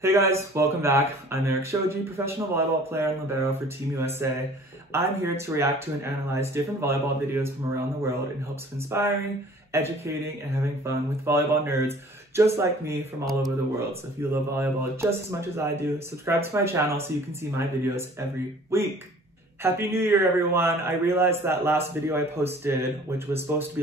Hey guys, welcome back. I'm Erik Shoji, professional volleyball player and libero for Team USA. I'm here to react to and analyze different volleyball videos from around the world in hopes of inspiring, educating, and having fun with volleyball nerds just like me from all over the world. So if you love volleyball just as much as I do, subscribe to my channel so you can see my videos every week. Happy New Year, everyone. I realized that last video I posted, which was supposed to be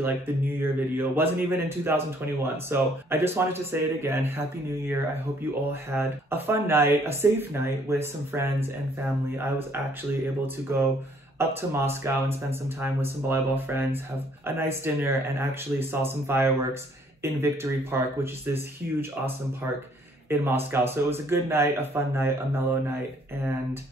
like the New Year video, wasn't even in 2021. So I just wanted to say it again. Happy New Year. I hope you all had a fun night, a safe night with some friends and family. I was actually able to go up to Moscow and spend some time with some volleyball friends, have a nice dinner, and actually saw some fireworks in Victory Park, which is this huge, awesome park in Moscow. So it was a good night, a fun night, a mellow night, and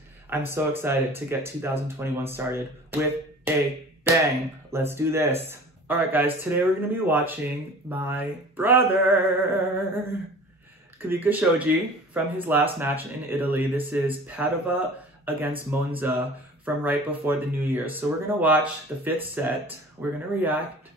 I'm so excited to get 2021 started with a bang. Let's do this. All right, guys, today we're gonna be watching my brother, Kawika Shoji, from his last match in Italy. This is Padova against Monza from right before the new year. So we're gonna watch the fifth set. We're gonna react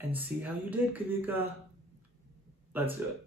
and see how you did, Kavika. Let's do it.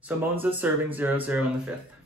So Monza serving 0-0 in the fifth.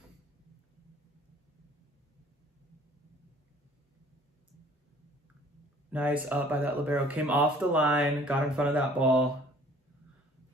Nice up by that libero. Came off the line, got in front of that ball.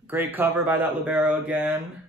Great cover by that libero again.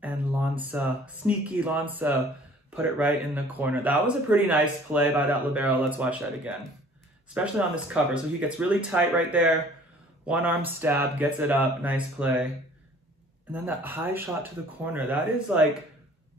And Lanza, sneaky Lanza, put it right in the corner. That was a pretty nice play by that libero. Let's watch that again. Especially on this cover. So he gets really tight right there. One arm stab, gets it up. Nice play. And then that high shot to the corner. That is like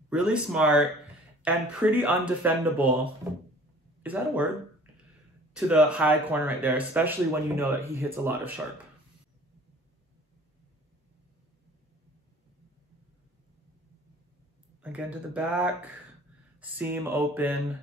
really smart and pretty undefendable. Is that a word? To the high corner right there, especially when you know that he hits a lot of sharp. Again to the back, seam open,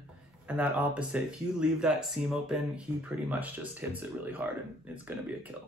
and that opposite. If you leave that seam open, he pretty much just hits it really hard and it's gonna be a kill.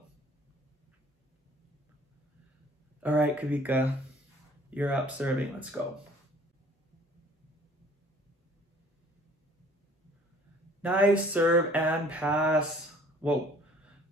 All right, Kawika, you're up serving, let's go. Nice serve and pass. Whoa.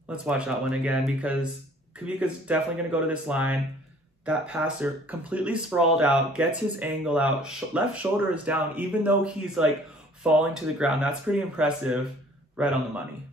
Let's watch that one again because Kawika's definitely going to go to this line. That passer completely sprawled out, gets his angle out, sh left shoulder is down, even though he's like falling to the ground. That's pretty impressive. Right on the money.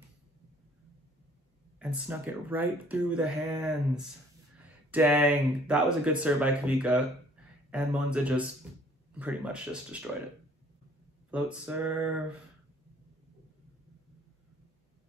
And snuck it right through the hands. Dang, that was a good serve by Kawika. And Monza just pretty much just destroyed it. Float serve.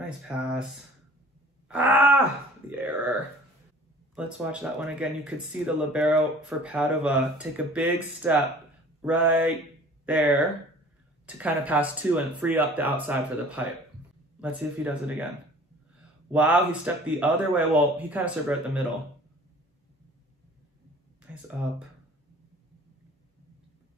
Nice pass. Ah, the error. Let's watch that one again. You could see the libero for Padova take a big step right there to kind of pass two and free up the outside for the pipe. Let's see if he does it again. Wow, he stepped the other way. Well, he kind of served right the middle. Nice up.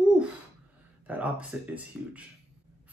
Oof, that opposite is huge.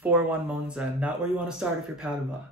4-1 Monza, not where you want to start if you're Padova.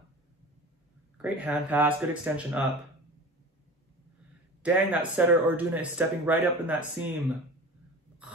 Great hand pass, good extension up. Dang, that setter Orduna is stepping right up in that seam.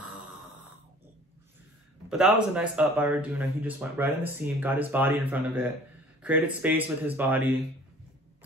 But that was a nice up by Orduna. He just went right in the seam, got his body in front of it, created space with his body,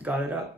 got it up.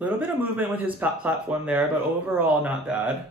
Little bit of movement with his platform there, but overall not bad.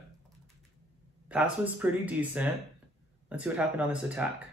Pass was pretty decent. Let's see what happened on this attack.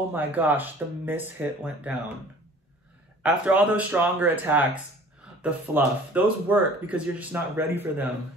Oh my gosh, the miss hit went down. After all those stronger attacks, the fluff, those work because you're just not ready for them.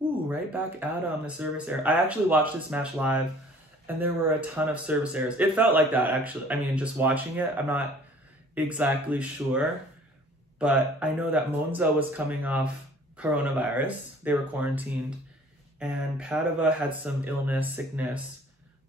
Ooh, right back at him, the service error. I actually watched this match live and there were a ton of service errors. It felt like that actually. I mean, just watching it, I'm not exactly sure. But I know that Monza was coming off coronavirus. They were quarantined. And Padova had some illness, sickness.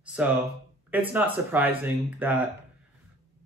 So it's not surprising that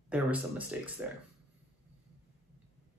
there were some mistakes there.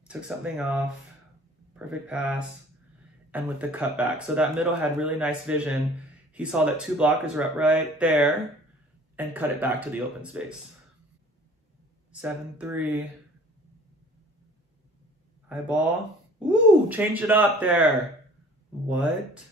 Took something off, perfect pass, and with the cutback. So that middle had really nice vision. He saw that two blockers were up right there and cut it back to the open space. 7-3. High ball. Ooh, change it up there. What?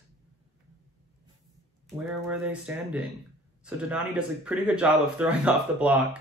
Where were they standing? So Danani does a pretty good job of throwing off the block.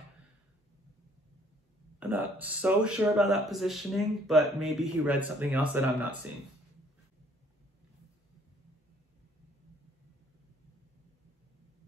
I'm not so sure about that positioning, but maybe he read something else that I'm not seeing.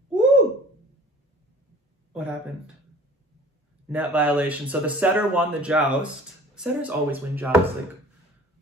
Woo! What happened? Net violation. So the setter won the joust. Setters always win jobs. Like,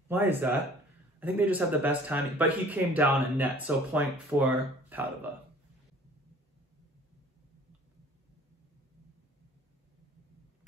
why is that? I think they just have the best timing. But he came down in net, so point for Padova.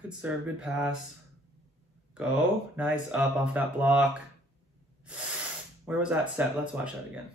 Good serve, good pass. Go. Nice up off that block. Where was that set? Let's watch that again.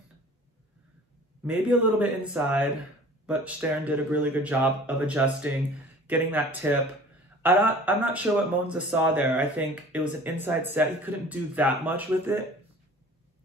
Maybe a little bit inside, but Stern did a really good job of adjusting, getting that tip. I'm not, I'm not sure what Monza saw there. I think it was an inside set. He couldn't do that much with it.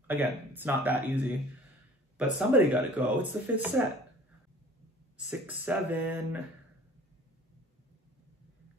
Again, it's not that easy. But somebody got to go. It's the fifth set. Six, seven.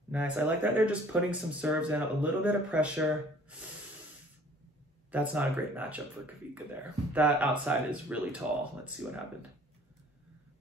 Nice. I like that they're just putting some serves in, a little bit of pressure. That's not a great matchup for Kawika there. That outside is really tall. Let's see what happened.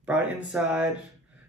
Brought inside.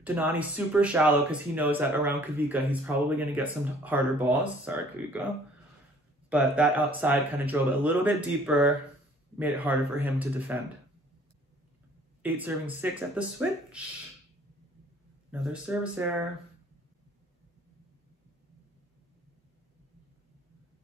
Danani super shallow because he knows that around Kawika, he's probably going to get some harder balls. Sorry, Kawika. But that outside kind of drove it a little bit deeper, made it harder for him to defend. Eight serving six at the switch. Another service error.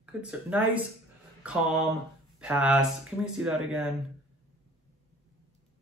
Good serve. Nice, calm pass. Can we see that again?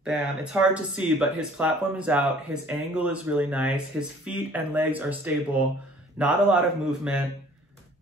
Bam. It's hard to see, but his platform is out. His angle is really nice. His feet and legs are stable. Not a lot of movement.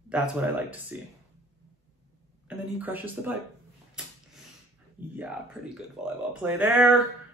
That's what I like to see. And then he crushes the pipe. Yeah, pretty good volleyball play there.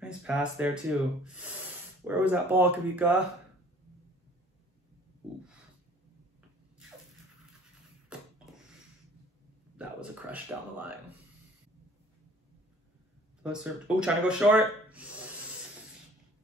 Nice pass there too. Where was that ball, Kawika? That was a crush down the line. Oh, trying to go short.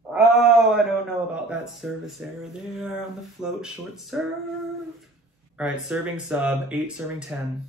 Oh, I don't know about that service error there on the float short serve. All right, serving sub, eight serving 10.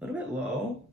A little bit low.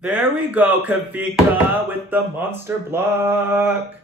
There we go, Kawika with the monster block.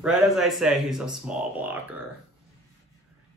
Right as I say, he's a small blocker.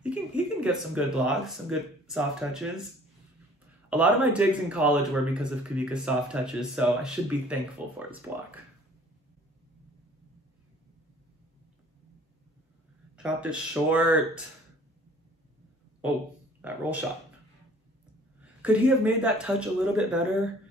He can, he can get some good blocks, some good soft touches. A lot of my digs in college were because of Kawika's soft touches, so I should be thankful for his block. Dropped it short. Oh, that roll shot. Could he have made that touch a little bit better?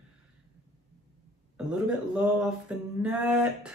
A little bit low off the net.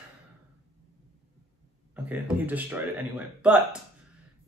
Okay, he destroyed it anyway. But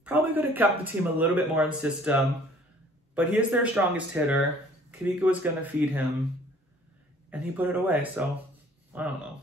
probably could have kept the team a little bit more in system. But he is their strongest hitter. Kawika was to feed him. And he put it away, so I don't know.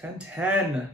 10-10.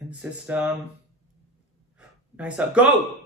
In system. Nice up. Go!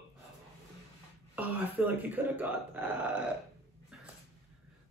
Oh, I feel like he could have got that.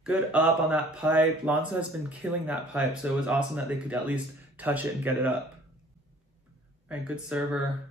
Good up on that pipe. Lanza has been killing that pipe, so it was awesome that they could at least touch it and get it up. All right, good server.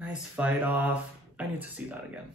Nice fight off. I need to see that again.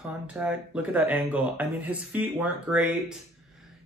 Contact. Look at that angle. I mean, his feet weren't great.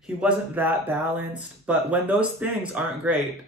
He wasn't that balanced, but when those things aren't great,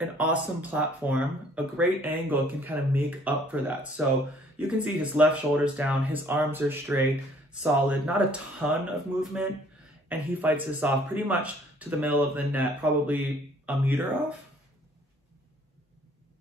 an awesome platform, a great angle can kind of make up for that. So you can see his left shoulder's down, his arms are straight, solid, not a ton of movement, and he fights this off pretty much to the middle of the net, probably a meter off.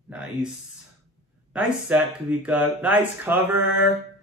Nice. Nice set, Kawika. Nice cover.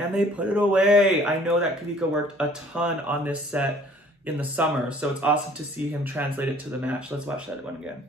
And they put it away. I know that Kawika worked a ton on this set in the summer, so it's awesome to see him translate it to the match. Let's watch that one again.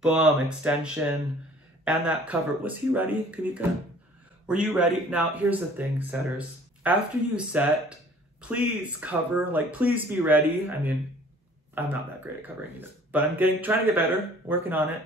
Boom, extension. And that cover. Was he ready, Kawika? Were you ready? Now, here's the thing, setters. After you set, please cover, like, please be ready. I mean, I'm not that great at covering either, but I'm getting, trying to get better, working on it.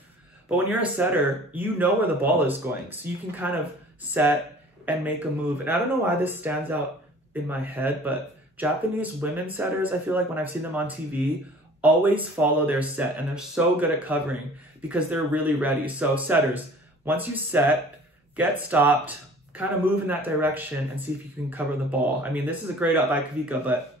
But when you're a setter, you know where the ball is going. So you can kind of set and make a move. And I don't know why this stands out in my head, but Japanese women setters, I feel like when I've seen them on TV, always follow their set and they're so good at covering because they're really ready. So setters, once you set, get stopped, kind of move in that direction and see if you can cover the ball. I mean, this is a great up by Kawika, but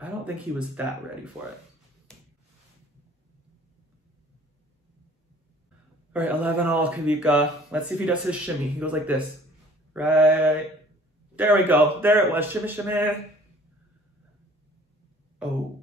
I don't think he was that ready for it. All right, 11 all Kawika. Let's see if he does his shimmy. He goes like this. Right. There we go. There it was. Shimmy, shimmy. Oh,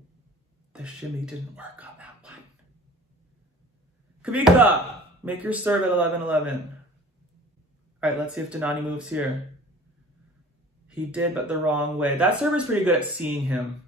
the shimmy didn't work on that one. Kawika, make your serve at 11-11. All right, let's see if Danani moves here. He did, but the wrong way. That server's pretty good at seeing him.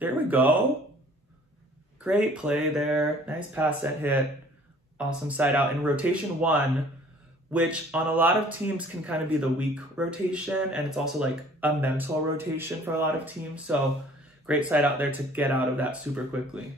There we go. Great play there. Nice pass set hit. Awesome side out. In rotation one, which on a lot of teams can kind of be the weak rotation, and it's also like a mental rotation for a lot of teams. So great side out there to get out of that super quickly.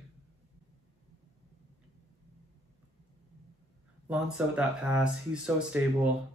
Lanza with that pass. He's so stable.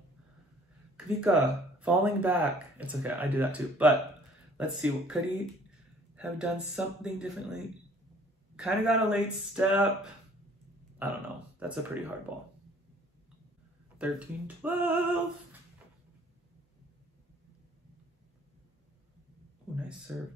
Kawika falling back. It's okay. I do that too. But let's see. Could he have done something differently? Kind of got a late step. I don't know. That's a pretty hard ball. 13, 12. Ooh, nice serve.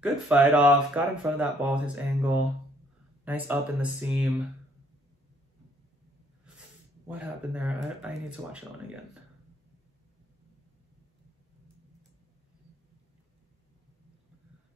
Good fight off. Got in front of that ball with his angle. Nice up in the seam. What happened there? I, I need to watch that one again.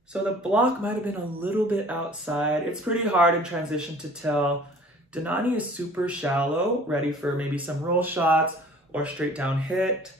So the block might have been a little bit outside. It's pretty hard in transition to tell. Danani is super shallow, ready for maybe some roll shots or straight down hit.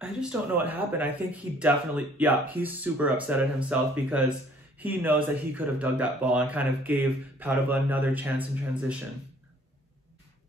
I just don't know what happened. I think he definitely, yeah, he's super upset at himself because he knows that he could have dug that ball and kind of gave Padova another chance in transition.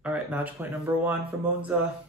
All right, match point number one for Monza.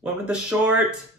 One with the short.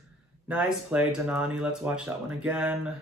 Nice play, Danani. Let's watch that one again.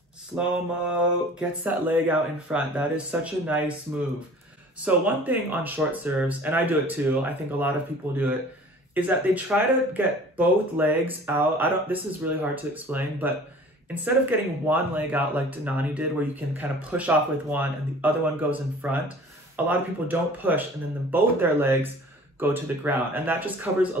Slow-mo, gets that leg out in front. That is such a nice move. So one thing on short serves, and I do it too, I think a lot of people do it, is that they try to get both legs out. I don't, this is really hard to explain, but instead of getting one leg out like Danani did, where you can kind of push off with one and the other one goes in front, a lot of people don't push and then the, both their legs go to the ground. And that just covers a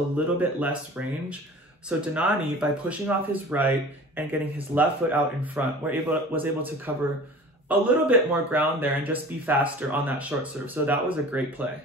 little bit less range. So Danani, by pushing off his right and getting his left foot out in front, were able, was able to cover a little bit more ground there and just be faster on that short serve. So that was a great play.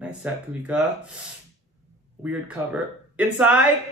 Nice set, Kawika. Weird cover. Inside.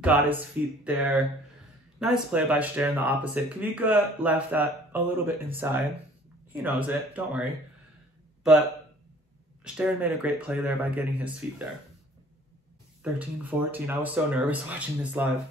Got his feet there. Nice play by Stern, the opposite. Kawika left that a little bit inside. He knows it, don't worry. But Stern made a great play there by getting his feet there. 13, 14. I was so nervous watching this live.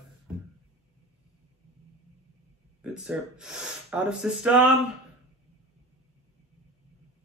Good serve. Out of system.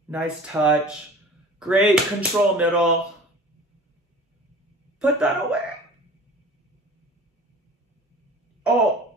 Nice touch. Great control middle. Put that away. Oh.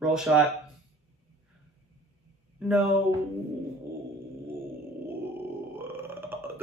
Roll shot. No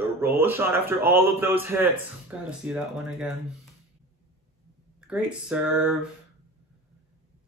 the roll shot after all of those hits. Gotta see that one again. Great serve.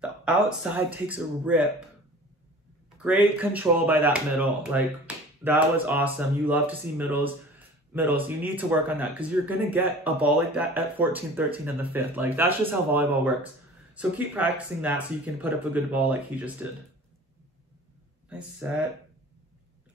The outside takes a rip. Great control by that middle. Like, that was awesome. You love to see middles. Middles, you need to work on that because you're going to get a ball like that at 14, 13 in the fifth. Like, that's just how volleyball works. So keep practicing that so you can put up a good ball like he just did. Nice set.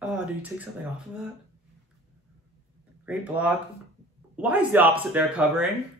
Oh, did you take something off of that? Great block. Why is the opposite there covering?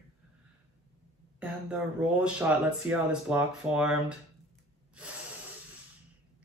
And the roll shot, let's see how this block formed.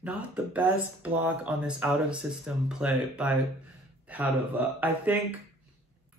Not the best block on this out of system play by Padova. I think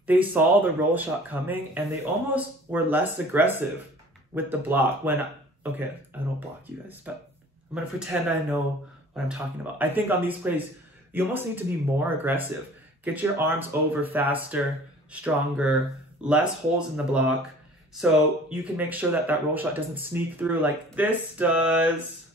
they saw the roll shot coming and they almost were less aggressive with the block when, okay, I don't block you guys, but I'm gonna pretend I know what I'm talking about. I think on these plays, you almost need to be more aggressive. Get your arms over faster, stronger, less holes in the block. So you can make sure that that roll shot doesn't sneak through like this does.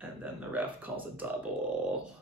And then the ref calls a double.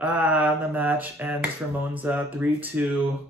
Ah, and the match ends for Monza 3-2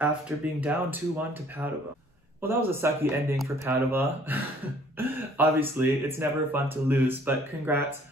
after being down 2-1 to Padova. Well, that was a sucky ending for Padova. Obviously, it's never fun to lose, but congrats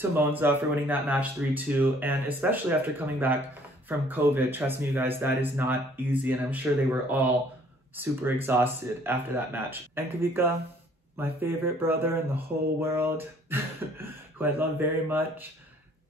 to Monza for winning that match 3-2, and especially after coming back from COVID. Trust me, you guys, that is not easy. And I'm sure they were all super exhausted after that match. And Kawika, my favorite brother in the whole world, who I love very much,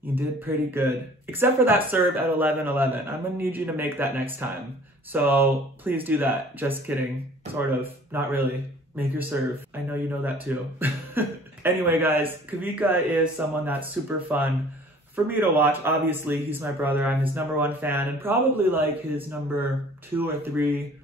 you did pretty good. Except for that serve at 11-11. I'm gonna need you to make that next time. So please do that. Just kidding. Sort of. Not really. Make your serve. I know you know that too. anyway, guys, Kawika is someone that's super fun for me to watch. Obviously, he's my brother. I'm his number one fan and probably like his number two or three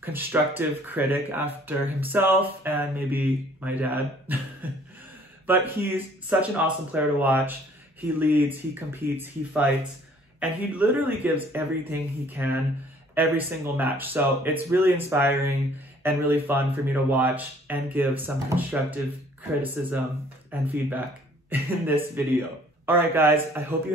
constructive critic after himself and maybe my dad. but he's such an awesome player to watch. He leads, he competes, he fights, and he literally gives everything he can every single match. So it's really inspiring and really fun for me to watch and give some constructive criticism and feedback in this video. All right, guys, I hope you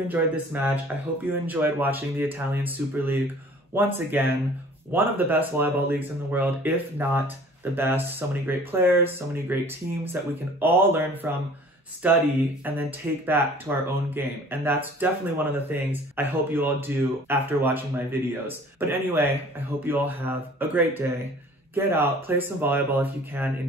enjoyed this match. I hope you enjoyed watching the Italian Super League once again one of the best volleyball leagues in the world, if not the best. So many great players, so many great teams that we can all learn from, study, and then take back to our own game. And that's definitely one of the things I hope you all do after watching my videos. But anyway, I hope you all have a great day. Get out, play some volleyball if you can in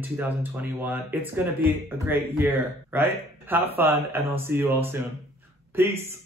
2021. It's gonna be a great year, right? Have fun, and I'll see you all soon. Peace.